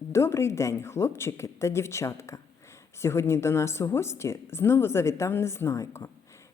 Добрий день, хлопчики та дівчатка. Сьогодні до нас у гості знову завітав Незнайко.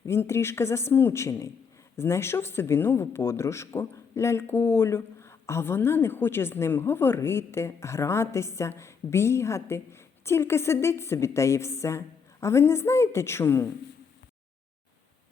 Він трішки засмучений. Знайшов собі нову подружку, ляльку Олю, а вона не хоче з ним говорити, гратися, бігати, тільки сидить собі та і все. А ви не знаєте чому?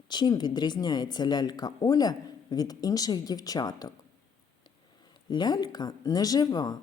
Чим відрізняється лялька Оля від інших дівчаток? Лялька не жива,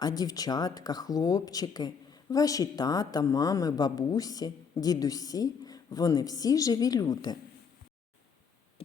а дівчатка, хлопчики, ваші тата, мами, бабусі, дідусі вони всі живі люди.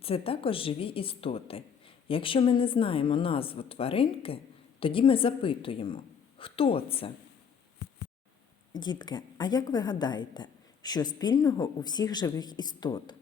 Це також живі істоти. Якщо ми не знаємо назву тваринки, тоді ми запитуємо, хто це? Дітки, а як ви гадаєте, що спільного у всіх живих істот?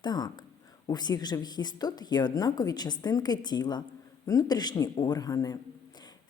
Так, у всіх живих істот є однакові частинки тіла, внутрішні органи.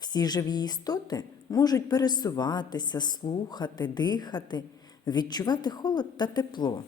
Всі живі істоти можуть пересуватися, слухати, дихати, відчувати холод та тепло.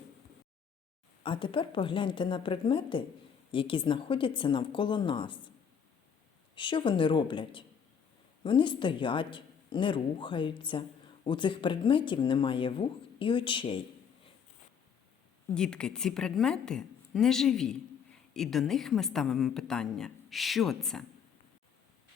А тепер погляньте на предмети, які знаходяться навколо нас. Що вони роблять? Вони стоять, не рухаються. У цих предметів немає вух і очей. Дітки, ці предмети не живі, і до них ми ставимо питання, що це?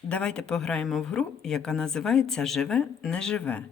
Давайте пограємо в гру, яка називається Живе, не живе.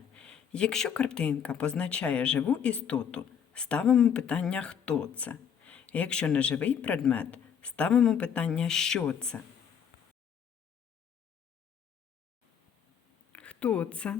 Якщо картинка позначає живу істоту, ставимо питання хто це. Якщо не живий предмет, ставимо питання що це. Хто це?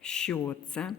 Що це?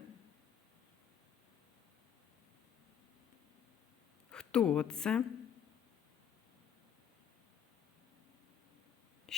Хто це?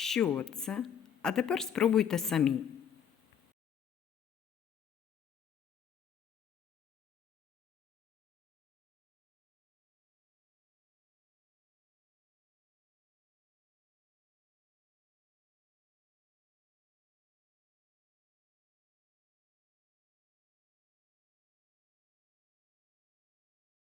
Що це? А тепер спробуйте самі.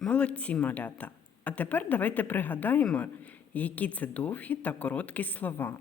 Молодці малята. А тепер давайте пригадаємо, які це довгі та короткі слова.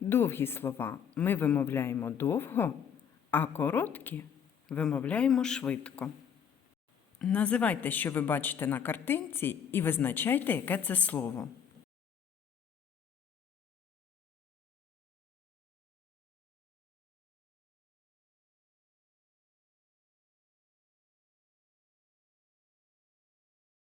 Довгі слова ми вимовляємо довго, а короткі вимовляємо швидко. Називайте, що ви бачите на картинці, і визначайте, яке це слово.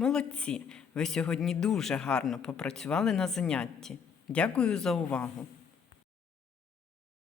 Молодці! Ви сьогодні дуже гарно попрацювали на занятті. Дякую за увагу!